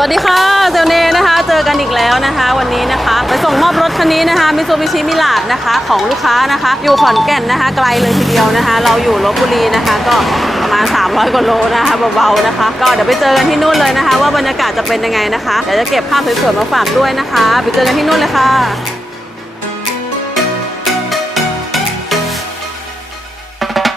วัสดีค่ะเซลเน่นะคะ เจอกันอีกแล้วนะคะ วันนี้นะคะ ไปส่งมอบรถคันนี้นะคะมิซูบิชิมิลาดนะคะ ของลูกค้านะคะ อยู่ขอนแก่นนะคะ ไกลเลยทีเดียวนะคะ เราอยู่ลบบุรีนะคะ ก็ประมาณ 300กว่าโลนะคะเบาๆนะคะ ก็เดี๋ยวไปเจอกันที่นู่นเลยนะคะ ว่าบรรยากาศจะเป็นยังไงนะคะเดี๋ยวจะเก็บภาพสวยๆมาฝากด้วยนะคะ ไปเจอกันที่นู่นเลยค่ะ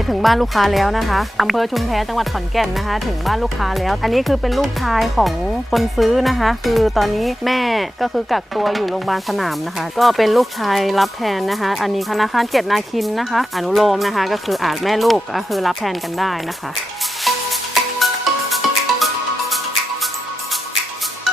นี้ถึงบ้านลูกค้าแล้วนะคะอำเภอชุมแพจังหวัดขอนแก่นนะคะ ถึงบ้านลูกค้าแล้ว อันนี้คือเป็นลูกชายของคนซื้อนะคะ คือตอนนี้แม่ก็คือกักตัวอยู่โรงพยาบาลสนามนะคะ ก็เป็นลูกชายรับแทนนะคะ อันนี้ธนาคารเกียรตินาคินนะคะ อนุโลมนะคะ ก็คืออาจแม่ลูกก็คือรับแทนกันได้นะคะ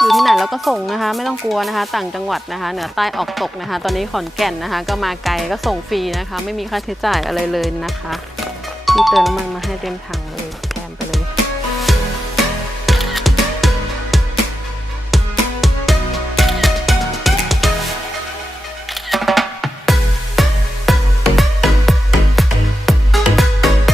อยู่ที่ไหนเราก็ส่งนะคะ ไม่ต้องกลัวนะคะ ต่างจังหวัดนะคะ เหนือใต้ออกตกนะคะ ตอนนี้ขอนแก่นนะคะ ก็มาไกลก็ส่งฟรีนะคะ ไม่มีค่าใช้จ่ายอะไรเลยนะคะ ที่เติมน้ำมันมาให้เต็มถังเลย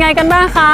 เลยเป็นไงกันบ้างคะ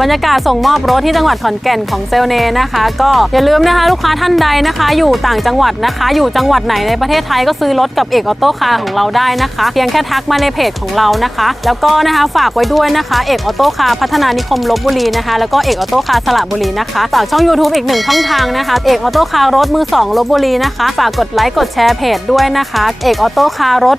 บรรยากาศส่งมอบรถที่จังหวัดขอนแก่นของเซลเนนะคะ ก็อย่าลืมนะคะลูกค้าท่านใดนะคะ อยู่ต่างจังหวัดนะคะ อยู่จังหวัดไหนในประเทศไทยก็ซื้อรถกับเอกออโต้คาร์ของเราได้นะคะ เพียงแค่ทักมาในเพจของเรานะคะ แล้วก็นะคะฝากไว้ด้วยนะคะเอกออโต้คาร์พัฒนานิคมลบบุรีนะคะ แล้วก็เอกออโต้คาร์สระบุรีนะคะฝากช่อง YouTube อีกหนึ่งช่องทางนะคะเอกออโต้คาร์รถมือสองลบบุรีนะคะ ฝากกดไลค์กดแชร์เพจด้วยนะคะเอกออโต้คาร์รถ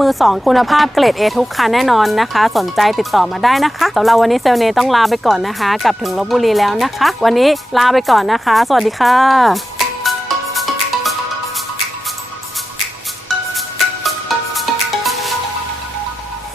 มือสองคุณภาพเกรด A ทุกคันแน่นอนนะคะ สนใจติดต่อมาได้นะคะสำหรับวันนี้นี้เซลเนต้องลาไปก่อนนะคะ กลับถึงลบบุรีแล้วนะคะ วันนี้ลาไปก่อนนะคะ สวัสดีค่ะ